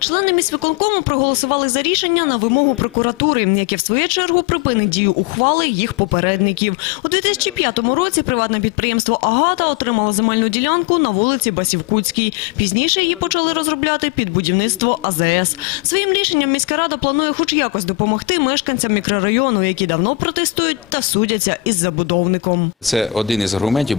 Члени міськвиконкому проголосували за рішення на вимогу прокуратури, яке в свою чергу припинить дію ухвали їх попередників. У 2005 році приватне підприємство «Агата» отримало земельну ділянку на вулиці Басівкутській. Пізніше її почали розробляти під будівництво АЗС. Своїм рішенням міська рада планує хоч якось допомогти мешканцям мікрорайону, які давно протестують та судяться із забудовником. Це один із аргументів,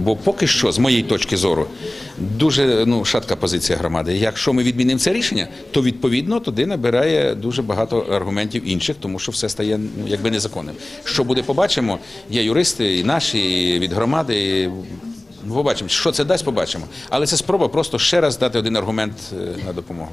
бо поки що, з моєї точки зору, дуже ну, шатка позиція громади. Якщо ми відмінимо це рішення, то відповідно туди набирає дуже багато аргументів інших, тому що все стає ну, якби незаконним. Що буде, побачимо. Є юристи і наші, і від громади. і Побачимо, що це дасть, побачимо. Але це спроба просто ще раз дати один аргумент е, на допомогу.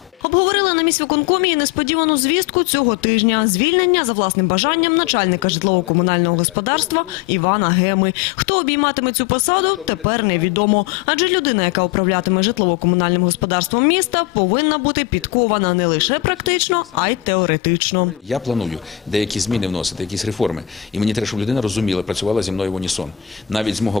Обговорили на міськвиконкомі і несподівану звістку цього тижня – звільнення за власним бажанням начальника житлово-комунального господарства Івана Геми. Хто обійматиме цю посаду, тепер невідомо. Адже людина, яка управлятиме житлово-комунальним господарством міста, повинна бути підкована не лише практично, а й теоретично. Я планую деякі зміни вносити, якісь реформи. І мені треба, щоб людина розуміла, працювала зі мною в унісон. Навіть з мого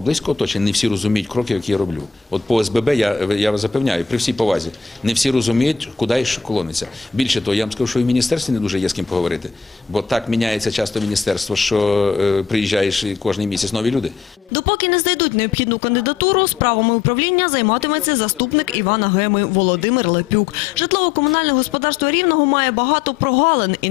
близького оточення не всі розуміють кроки, які я роблю. От по СББ я, я запевняю, при всій повазі, не всі розуміють, куди і що колониться. Більше того, я вам скажу, що і в міністерстві не дуже є з ким поговорити. Бо так міняється часто міністерство, що е, приїжджаєш і кожен місяць нові люди. Допоки не знайдуть необхідну кандидатуру, справами управління займатиметься заступник Івана Геми Володимир Лепюк. Житлово-комунальне господарство Рівного має багато прогалин і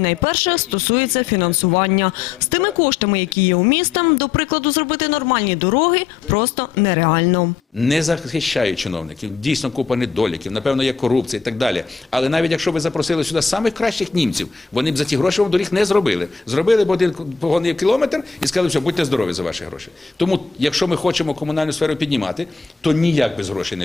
найперше стосується фінансування. З тими коштами, які є у міста, до прикладу, зробити нормальні дороги просто нереально. Не захищаю чиновників, дійсно купа недоліків, напевно, є корупція і так далі. Але навіть якщо ви запросили сюди самих кращих німців, вони б за ті гроші вам доріг не зробили. Зробили б один погонний кілометр і сказали, що будьте здорові за ваші гроші. Тому, якщо ми хочемо комунальну сферу піднімати, то ніяк без грошей не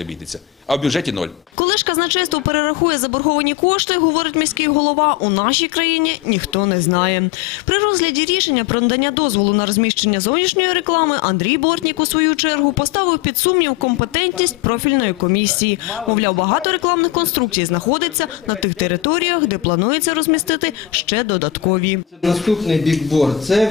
обійдеться. А в бюджеті ноль. Коли ж казначейство перерахує заборговані кошти, говорить міський голова, у нашій країні ніхто не знає. При розгляді рішення про надання дозволу на розміщення зовнішньої реклами Андрій Бортнік у свою чергу поставив під сумнів компетентність профільної комісії. Мовляв, багато рекламних конструкцій знаходиться на тих територіях, де планується розмістити ще додаткові. Наступний бікборд. Це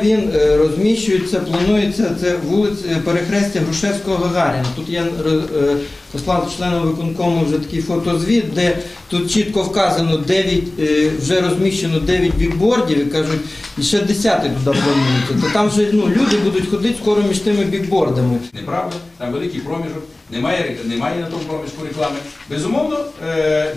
він е, розміщується, планується це вулиця перехрестя Грушевського Гагаріна. Тут я е, послав членам виконкому вже такий фотозвіт, де тут чітко вказано 9, е, вже розміщено 9 бікбордів і кажуть, і ще 10 туди планується. То там вже ну, люди будуть ходити скоро між тими бікбордами. Неправда, там великий проміжок, немає, немає на тому проміжку реклами. Безумовно, е,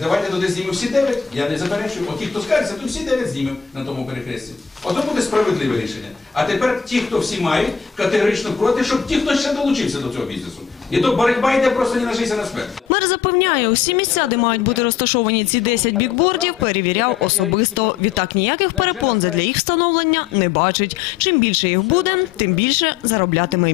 давайте туди знімемо всі дев'ять. Я не заперечую. От ті, хто скажеться, то всі дев'ять знімемо на тому перехресті. Ото буде справедливе рішення. А тепер ті, хто всі мають, категорично проти, щоб ті, хто ще долучився до цього бізнесу. І то боротьба йде просто не на життя, на смерть. Мер запевняє, усі місця, де мають бути розташовані ці 10 бікбордів, перевіряв особисто. Відтак ніяких перепон для їх встановлення не бачить. Чим більше їх буде, тим більше зароблятиме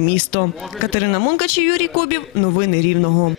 місто. Катерина Мункач і Юрій Кобів. Новини Рівного.